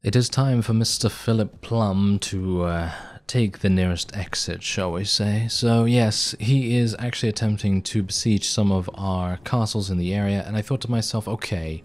It is time for Mr. Philip Plumm to uh, take the nearest exit, shall we say. So, yes, he is actually attempting to besiege some of our castles in the area, and I thought to myself, okay,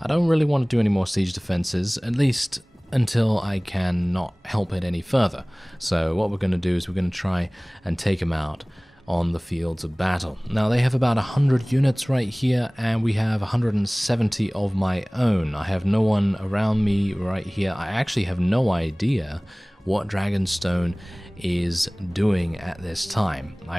I don't really want to do any more siege defenses, at least until I can not help it any further. So, what we're going to do is we're going to try and take him out on the fields of battle. Now they have about 100 units right here and we have 170 of my own. I have no one around me right here. I actually have no idea what Dragonstone is doing at this time. I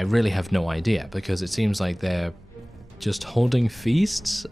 really have no idea because it seems like they're just holding feasts.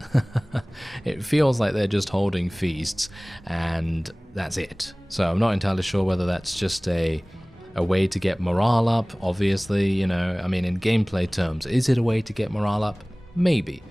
it feels like they're just holding feasts and that's it. So I'm not entirely sure whether that's just a a way to get morale up, obviously, you know, I mean, in gameplay terms, is it a way to get morale up? Maybe.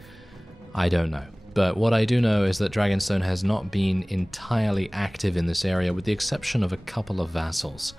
I don't know. But what I do know is that Dragonstone has not been entirely active in this area, with the exception of a couple of vassals.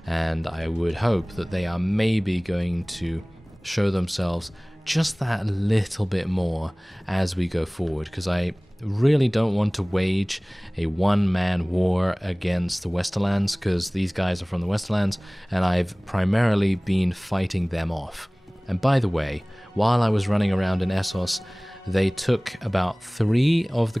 And I would hope that they are maybe going to show themselves just that little bit more as we go forward, because I really don't want to wage a one-man war against the Westerlands because these guys are from the Westerlands and I've primarily been fighting them off. And by the way, while I was running around in Essos, they took about three of the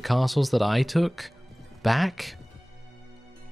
castles that I took back.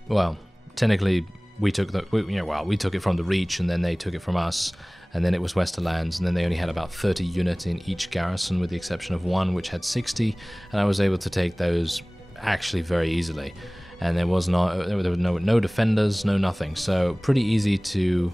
Well, technically, we took the we, you know, well, we took it from the Reach, and then they took it from us, and then it was Westerlands, and then they only had about 30 units in each garrison, with the exception of one which had 60, and I was able to take those actually very easily. And there was not there were no no defenders, no nothing, so pretty easy to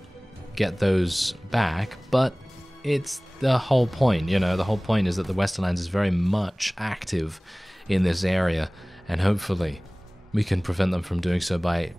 get those back. But it's the whole point, you know. The whole point is that the Westerlands is very much active in this area, and hopefully we can prevent them from doing so by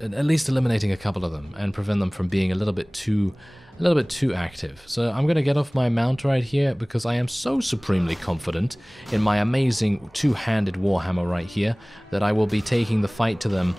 at least eliminating a couple of them and prevent them from being a little bit too a little bit too active. So I'm going to get off my mount right here because I am so supremely confident in my amazing two-handed Warhammer right here that I will be taking the fight to them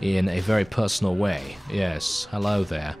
in a very personal way. Yes, hello there.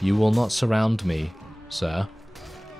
You will not surround me, sir.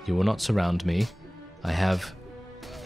You will not surround me. I have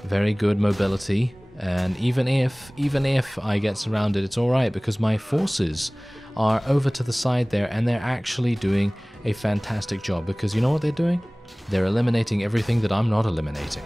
very good mobility, and even if, even if I get surrounded, it's alright because my forces are over to the side there and they're actually doing a fantastic job because you know what they're doing? They're eliminating everything that I'm not eliminating.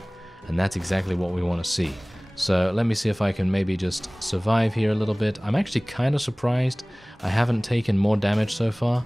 And that's exactly what we want to see. So let me see if I can maybe just survive here a little bit. I'm actually kind of surprised I haven't taken more damage so far.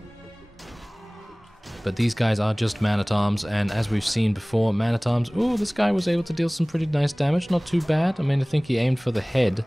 But these guys are just man-at-arms, and as we've seen before, man-at-arms... Oh, this guy was able to deal some pretty nice damage, not too bad. I mean, I think he aimed for the head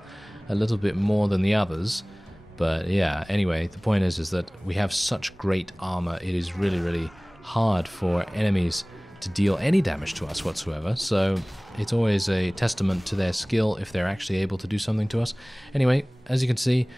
a little bit more than the others. But yeah, anyway, the point is is that we have such great armor, it is really, really hard for enemies to deal any damage to us whatsoever, so it's always a testament to their skill if they're actually able to do something to us. Anyway, as you can see,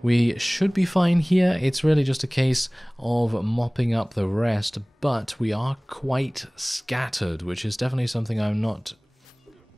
we should be fine here. It's really just a case of mopping up the rest, but we are quite scattered, which is definitely something I'm not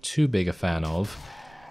too big a fan of.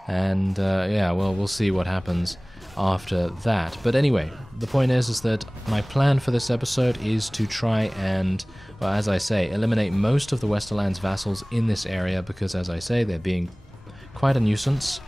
And uh, yeah, well, we'll see what happens after that. But anyway, the point is, is that my plan for this episode is to try and, well, as I say, eliminate most of the Westerlands vassals in this area because, as I say, they're being quite a nuisance.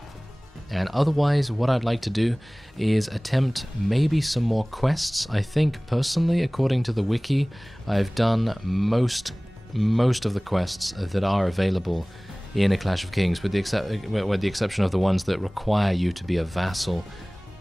And otherwise, what I'd like to do is attempt maybe some more quests. I think, personally, according to the wiki, I've done most most of the quests that are available in A Clash of Kings, with the, except, with the exception of the ones that require you to be a vassal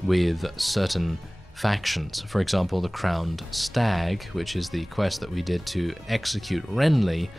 with certain factions. For example, the Crowned Stag, which is the quest that we did to execute Renly,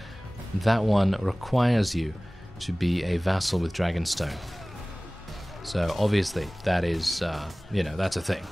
that one requires you to be a vassal with Dragonstone. So obviously, that is, uh, you know, that's a thing.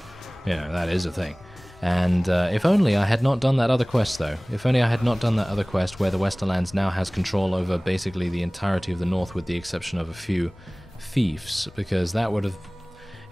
You know, that is a thing. And uh, if only I had not done that other quest, though. If only I had not done that other quest where the Westerlands now has control over basically the entirety of the North with the exception of a few fiefs, because that would have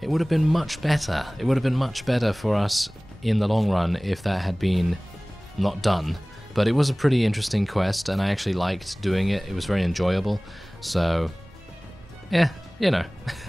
it would have been much better. It would have been much better for us in the long run if that had been not done. But it was a pretty interesting quest, and I actually liked doing it. It was very enjoyable. So, yeah, you know.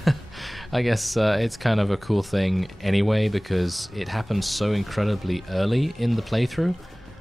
I guess uh, it's kind of a cool thing anyway because it happens so incredibly early in the playthrough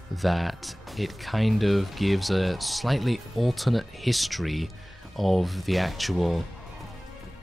that it kind of gives a slightly alternate history of the actual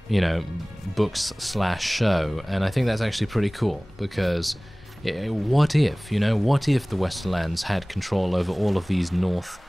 you know, books slash show, and I think that's actually pretty cool because what if, you know, what if the Westerlands had control over all of these North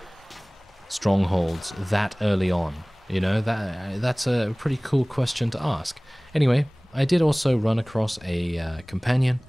strongholds that early on? You know, that that's a pretty cool question to ask. Anyway, I did also run across a uh, companion,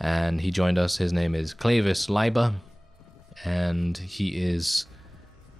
and he joined us. His name is Clavis Liber, and he is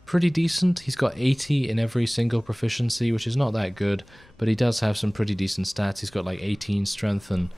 pretty decent. He's got 80 in every single proficiency, which is not that good, but he does have some pretty decent stats. He's got like 18 strength and,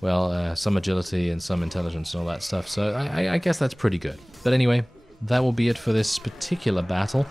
well, uh, some agility and some intelligence and all that stuff, so I, I guess that's pretty good. But anyway, that will be it for this particular battle,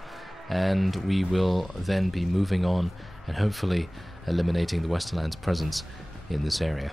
and we will then be moving on and hopefully eliminating the Westerland's presence in this area.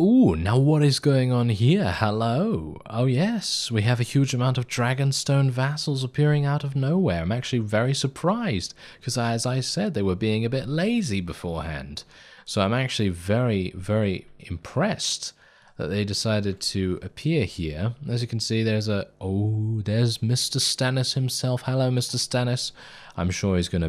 Ooh, now what is going on here? Hello. Oh yes, we have a huge amount of Dragonstone vassals appearing out of nowhere. I'm actually very surprised, because as I said, they were being a bit lazy beforehand. So I'm actually very, very impressed that they decided to appear here. As you can see, there's a... Oh, there's Mr. Stannis himself. Hello, Mr. Stannis. I'm sure he's going to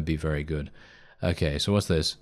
be very good. Okay, so what's this?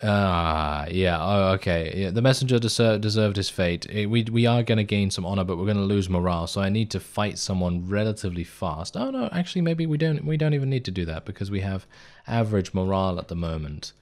Ah, yeah. Oh, okay. Yeah, the messenger deser- deserved his fate. It, we we are going to gain some honor, but we're going to lose morale. So I need to fight someone relatively fast. Oh no, actually, maybe we don't. We don't even need to do that because we have average morale at the moment.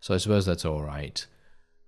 So I suppose that's all right.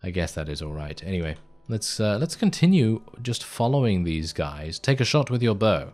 I guess that is all right. Anyway, let's uh, let's continue just following these guys. Take a shot with your bow.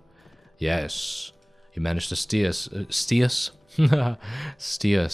Yes, you managed to steer uh, steer steer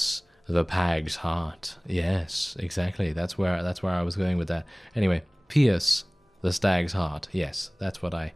the Pag's heart. Yes, exactly. That's where that's where I was going with that. Anyway, pierce the stag's heart. Yes, that's what I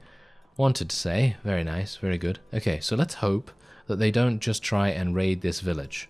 wanted to say. Very nice, very good. Okay, so let's hope that they don't just try and raid this village.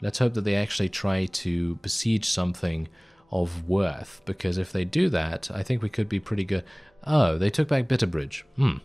Let's hope that they actually try to besiege something of worth, because if they do that, I think we could be pretty good. Oh, they took back Bitterbridge. Hmm.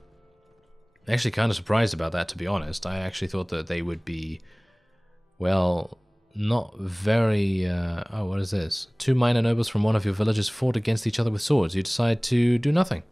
Actually, kind of surprised about that, to be honest. I actually thought that they would be well, not very. Uh, oh, what is this? Two minor nobles from one of your villages fought against each other with swords. You decide to do nothing.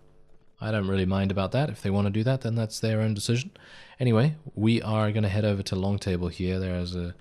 I don't really mind about that. If they want to do that, then that's their own decision. Anyway, we are going to head over to Longtable here. There's a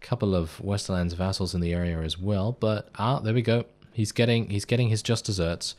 couple of Westerlands vassals in the area as well. But ah, there we go. He's getting he's getting his just desserts.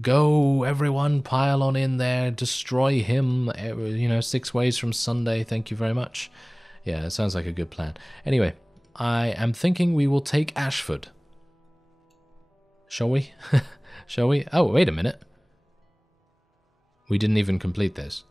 Go, everyone, pile on in there, destroy him. Eh, you know, six ways from Sunday. Thank you very much. Yeah, it sounds like a good plan. Anyway, I am thinking we will take Ashford. Shall we? Shall we? Oh, wait a minute. We didn't even complete this.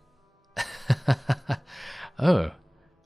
oh,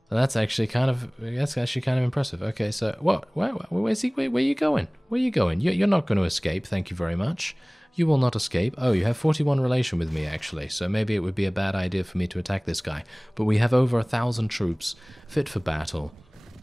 that's actually kind of that's actually kind of impressive. Okay, so what? Where, where, where's he? Where, where are you going? Where are you going? You're, you're not going to escape. Thank you very much. You will not escape. Oh, you have 41 relation with me, actually, so maybe it would be a bad idea for me to attack this guy. But we have over a thousand troops fit for battle,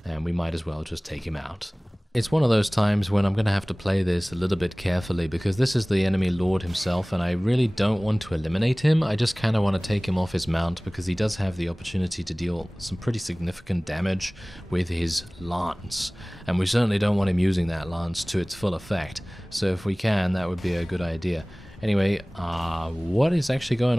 and we might as well just take him out. It's one of those times when I'm going to have to play this a little bit carefully because this is the enemy lord himself and I really don't want to eliminate him. I just kind of want to take him off his mount because he does have the opportunity to deal some pretty significant damage with his lance. And we certainly don't want him using that lance to its full effect. So if we can, that would be a good idea. Anyway, uh, what is actually going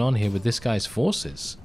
on here with this guy's forces?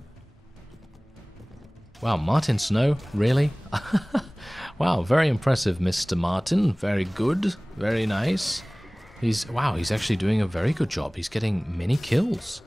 Wow, Martin Snow? Really? Wow, very impressive, Mr. Martin. Very good. Very nice. He's, wow, he's actually doing a very good job. He's getting many kills.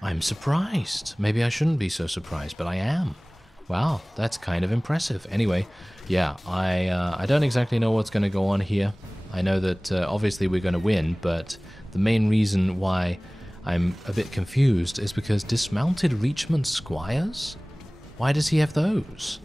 I'm surprised. Maybe I shouldn't be so surprised, but I am. Wow, that's kind of impressive. Anyway, yeah, I, uh, I don't exactly know what's going to go on here. I know that uh, obviously we're going to win, but the main reason why I'm a bit confused is because dismounted Reachman Squires? Why does he have those?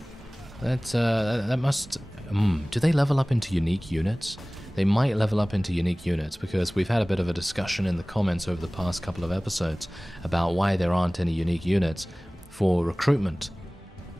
That, uh, that must... Um, do they level up into unique units? They might level up into unique units because we've had a bit of a discussion in the comments over the past couple of episodes about why there aren't any unique units for recruitment.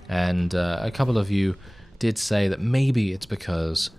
And uh, a couple of you did say that maybe it's because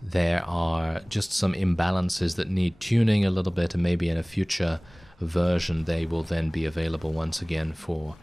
there are just some imbalances that need tuning a little bit and maybe in a future version they will then be available once again for,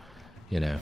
you know,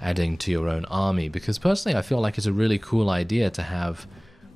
adding to your own army because personally I feel like it's a really cool idea to have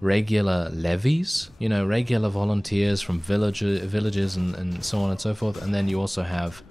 regular levies, you know, regular volunteers from village, villages and, and so on and so forth, and then you also have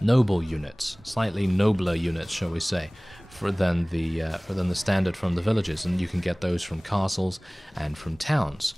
noble units, slightly nobler units, shall we say, for than the uh, than the standard from the villages, and you can get those from castles and from towns.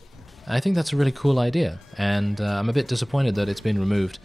I think that's a really cool idea, and uh, I'm a bit disappointed that it's been removed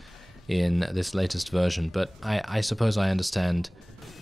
in this latest version. But I, I suppose I understand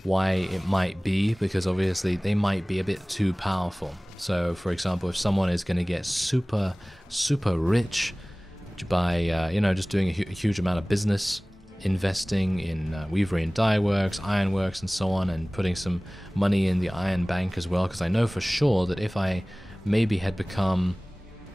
why it might be because obviously they might be a bit too powerful. So, for example, if someone is going to get super super rich by uh, you know just doing a, hu huge amount of business, investing in uh, weavery and dye works, iron works and so on, and putting some money in the iron bank as well. Because I know for sure that if I maybe had become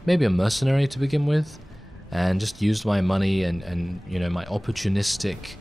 maybe a mercenary to begin with, and just used my money and and you know my opportunistic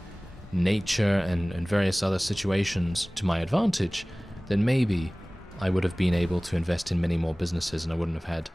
nature and, and various other situations to my advantage, then maybe I would have been able to invest in many more businesses and I wouldn't have had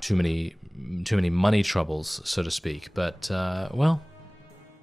too many too many money troubles, so to speak. But uh, well,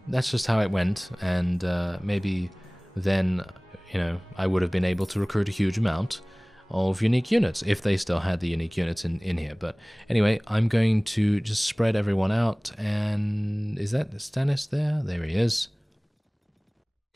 that's just how it went, and uh, maybe then you know I would have been able to recruit a huge amount of unique units if they still had the unique units in, in here. But anyway, I'm going to just spread everyone out. And is that Stannis there? There he is.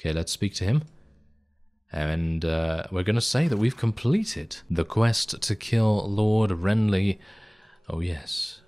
Okay, let's speak to him. And uh, we're going to say that we've completed the quest to kill Lord Renly Oh, yes.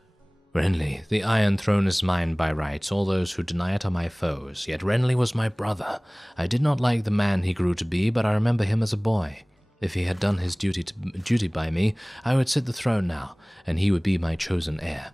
Renly, the Iron Throne is mine by rights. All those who deny it are my foes. Yet Renly was my brother. I did not like the man he grew to be, but I remember him as a boy. If he had done his duty, to, duty by me, I would sit the throne now, and he would be my chosen heir.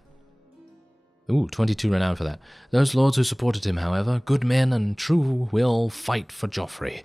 Ooh, 22 renown for that. Those lords who supported him, however, good men and true, will fight for Joffrey.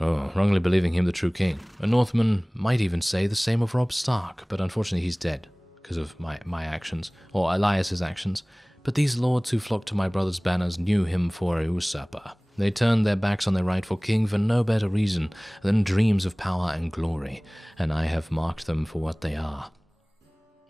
Oh, wrongly believing him the true king. A Northman might even say the same of Robb Stark, but unfortunately he's dead because of my, my actions, or Elias's actions, but these lords who flocked to my brother's banners knew him for a usurper. They turned their backs on their rightful king for no better reason than dreams of power and glory, and I have marked them for what they are.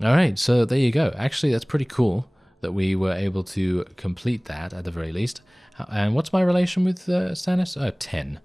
Alright, so there you go. Actually, that's pretty cool that we were able to complete that at the very least. And what's my relation with uh, Stannis? Oh, 10.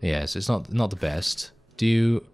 Yes, it's not not the best. Do you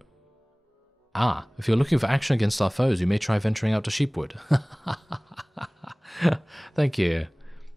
Ah, if you're looking for action against our foes, you may try venturing out to Sheepwood. Thank you.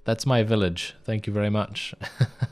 That's my village. Thank you very much.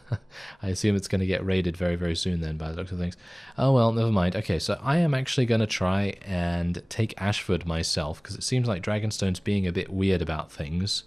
I assume it's going to get raided very, very soon then, by the looks of things. Oh well, never mind. Okay, so I am actually going to try and take Ashford myself, because it seems like Dragonstone's being a bit weird about things.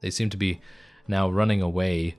They seem to be now running away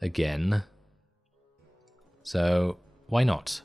again. So, why not?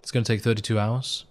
It's going to take 32 hours.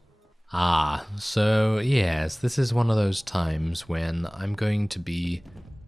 Ah, so yes, this is one of those times when I'm going to be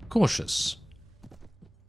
cautious.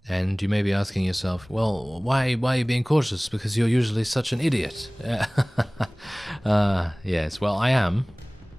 And you may be asking yourself, well, why, why are you being cautious? Because you're usually such an idiot. uh, yes, well, I am.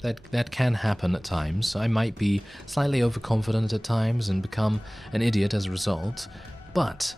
That, that can happen at times. I might be slightly overconfident at times and become an idiot as a result. But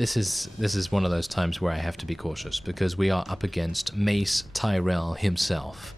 this is this is one of those times where I have to be cautious because we are up against Mace Tyrell himself.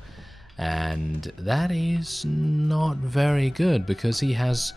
And that is not very good because he has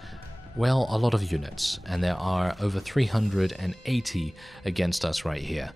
well, a lot of units, and there are over 380 against us right here.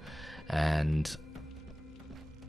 And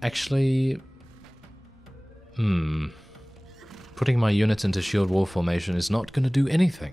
actually, hmm, putting my units into shield wall formation is not going to do anything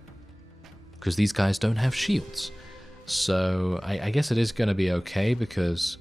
because these guys don't have shields. So I, I guess it is going to be okay because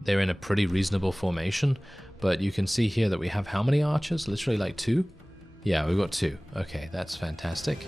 they're in a pretty reasonable formation. But you can see here that we have how many archers? Literally like two? Yeah, we've got two. Okay, that's fantastic.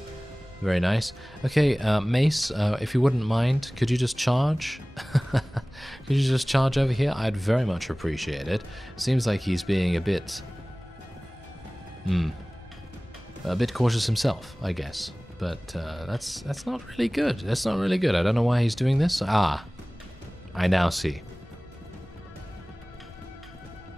Very nice. Okay, uh, Mace, uh, if you wouldn't mind, could you just charge? could you just charge over here? I'd very much appreciate it. Seems like he's being a bit... Hmm. A bit cautious himself, I guess but uh, that's that's not really good. That's not really good. I don't know why he's doing this. Ah, I now see.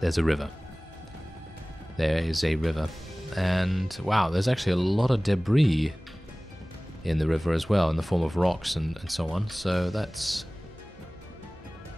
There's a river. There is a river. And wow, there's actually a lot of debris in the river as well, in the form of rocks and, and so on. So that's...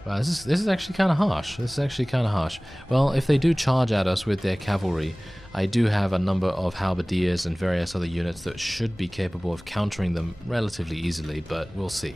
Wow, this is, this is actually kind of harsh. This is actually kind of harsh. Well, if they do charge at us with their cavalry, I do have a number of halberdiers and various other units that should be capable of countering them relatively easily, but we'll see.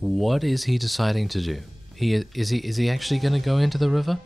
What is he deciding to do? He is he is he actually going to go into the river?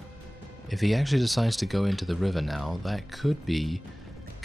If he actually decides to go into the river now, that could be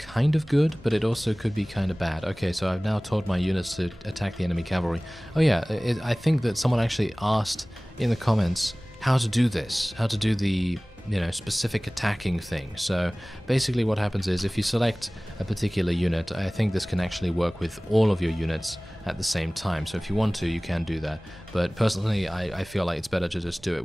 kind of good, but it also could be kind of bad. Okay, so I've now told my units to attack the enemy cavalry. Oh yeah, it, I think that someone actually asked in the comments how to do this, how to do the you know specific attacking thing. So basically what happens is if you select a particular unit, I think this can actually work with all of your units at the same time. So if you want to, you can do that. But personally, I, I feel like it's better to just do it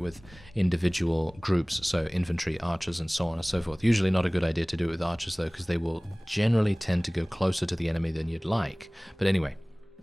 with individual groups, so infantry, archers, and so on and so forth. Usually not a good idea to do it with archers though, because they will generally tend to go closer to the enemy than you'd like. But anyway,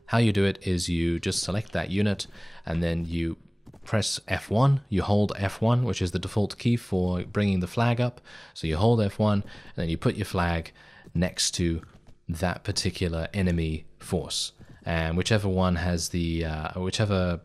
how you do it is you just select that unit and then you press F1, you hold F1, which is the default key for bringing the flag up. So you hold F1, and then you put your flag next to that particular enemy force. And whichever one has the, uh, whichever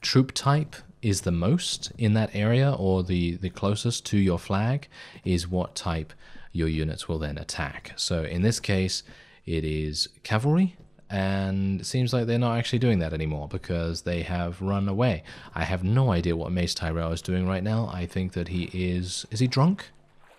troop type is the most in that area or the, the closest to your flag is what type your units will then attack. So in this case, it is cavalry, and it seems like they're not actually doing that anymore because they have run away. I have no idea what Mace Tyrell is doing right now. I think that he is... Is he drunk?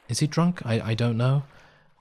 Is he drunk? I, I don't know.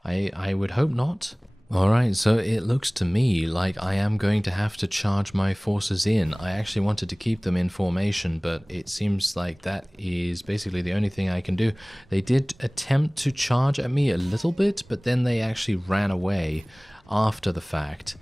I, I would hope not. Alright, so it looks to me like I am going to have to charge my forces in. I actually wanted to keep them in formation, but it seems like that is basically the only thing I can do. They did attempt to charge at me a little bit, but then they actually ran away after the fact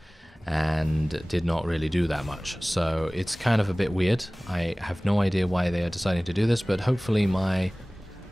and did not really do that much. So it's kind of a bit weird. I have no idea why they are deciding to do this, but hopefully my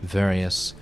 various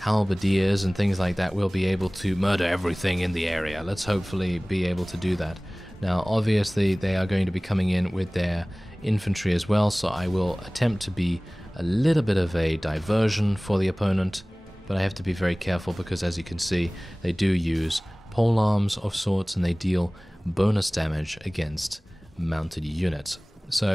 halberdiers and things like that will be able to murder everything in the area. Let's hopefully be able to do that. Now, obviously, they are going to be coming in with their infantry as well, so I will attempt to be a little bit of a diversion for the opponent, but I have to be very careful because, as you can see, they do use pole arms of sorts and they deal bonus damage against mounted units. So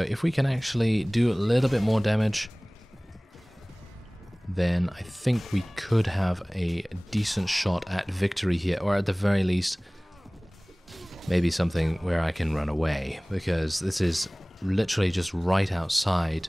if we can actually do a little bit more damage, then I think we could have a decent shot at victory here, or at the very least, maybe something where I can run away, because this is literally just right outside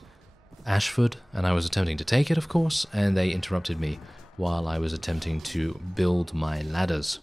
Ashford, and I was attempting to take it, of course, and they interrupted me while I was attempting to build my ladders.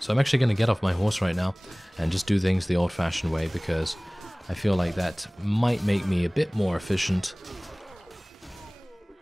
So I'm actually going to get off my horse right now and just do things the old-fashioned way because I feel like that might make me a bit more efficient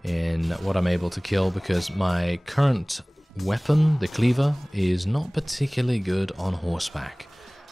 in what I'm able to kill because my current weapon, the cleaver, is not particularly good on horseback.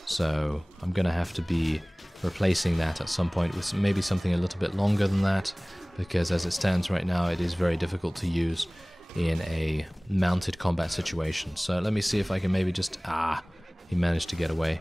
So I'm going to have to be replacing that at some point with maybe something a little bit longer than that because as it stands right now it is very difficult to use in a mounted combat situation. So let me see if I can maybe just... Ah, he managed to get away.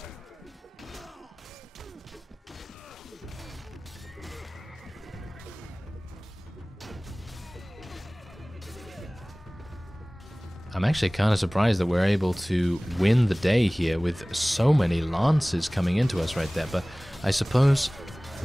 I'm actually kind of surprised that we're able to win the day here with so many lances coming into us right there, but I suppose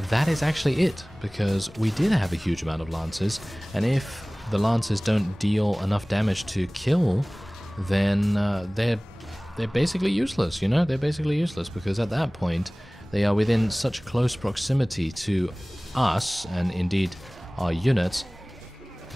that is actually it, because we did have a huge amount of lances, and if the Lancers don't deal enough damage to kill, then uh, they're they're basically useless, you know? They're basically useless because at that point they are within such close proximity to us and indeed our units,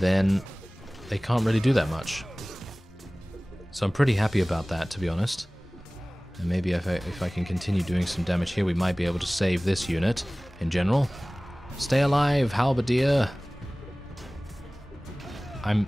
then they can't really do that much. So I'm pretty happy about that, to be honest. And maybe if I, if I can continue doing some damage here, we might be able to save this unit in general. Stay alive, Halberdier! I'm...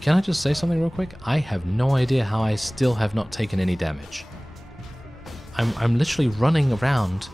Can I just say something real quick? I have no idea how I still have not taken any damage. I'm, I'm literally running around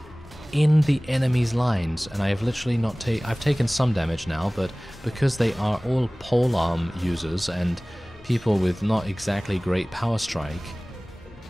in the enemy's lines and I have literally not taken... I've taken some damage now, but because they are all polearm users and people with not exactly great power strike,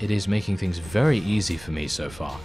it is making things very easy for me so far.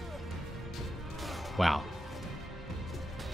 Wow.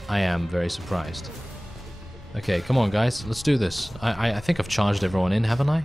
I am very surprised. Okay, come on, guys. Let's do this. I, I, I, think I've charged everyone in, haven't I?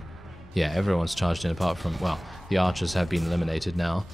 Yeah, everyone's charged in apart from... Well, the archers have been eliminated now.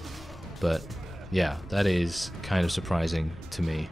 But, yeah, that is kind of surprising to me.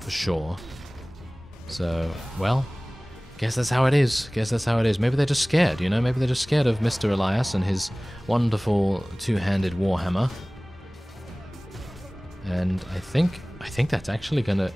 For sure. So, well, guess that's how it is. Guess that's how it is. Maybe they're just scared, you know? Maybe they're just scared of Mr. Elias and his wonderful two-handed warhammer. And I think... I think that's actually gonna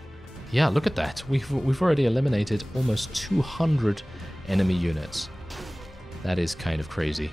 yeah, look at that. We've, we've already eliminated almost 200 enemy units. That is kind of crazy.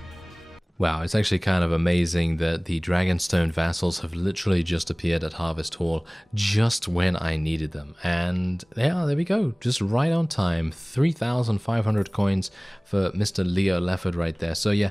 Wow, it's actually kind of amazing that the Dragonstone vassals have literally just appeared at Harvest Hall just when I needed them. And yeah, there we go, just right on time. 3,500 coins for Mr. Leo Lefford right there. So yeah,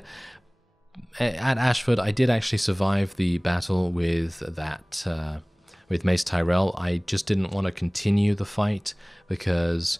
at Ashford, I did actually survive the battle with that, uh, with Mace Tyrell. I just didn't want to continue the fight because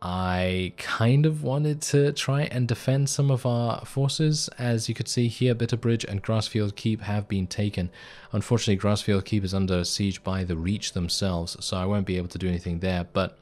I kind of wanted to try and defend some of our forces. As you could see here, Bitterbridge and Grassfield Keep have been taken. Unfortunately, Grassfield Keep is under siege by the Reach themselves, so I won't be able to do anything there. But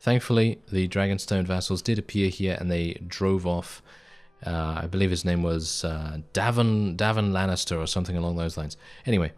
thankfully, the Dragonstone vassals did appear here and they drove off. Uh, I believe his name was uh, Daven, Daven Lannister or something along those lines. Anyway,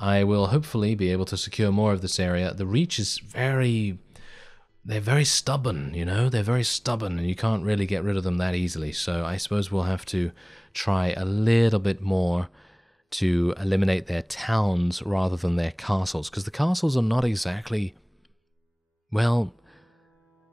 I will hopefully be able to secure more of this area. The Reach is very they're very stubborn, you know, they're very stubborn and you can't really get rid of them that easily. So I suppose we'll have to try a little bit more to eliminate their towns rather than their castles, because the castles are not exactly, well,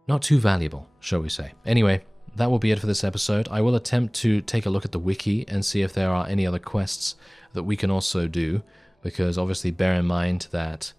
not too valuable, shall we say. Anyway, that will be it for this episode. I will attempt to take a look at the wiki and see if there are any other quests that we can also do, because obviously bear in mind that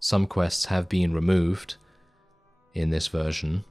some quests have been removed in this version.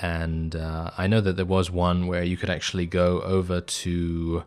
And uh, I know that there was one where you could actually go over to.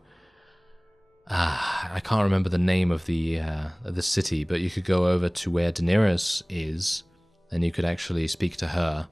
Uh, I can't remember the name of the uh, the city, but you could go over to where Daenerys is, and you could actually speak to her.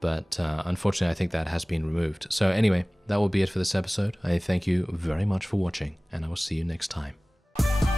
But uh, unfortunately, I think that has been removed. So anyway, that will be it for this episode. I thank you very much for watching, and I will see you next time. Bye.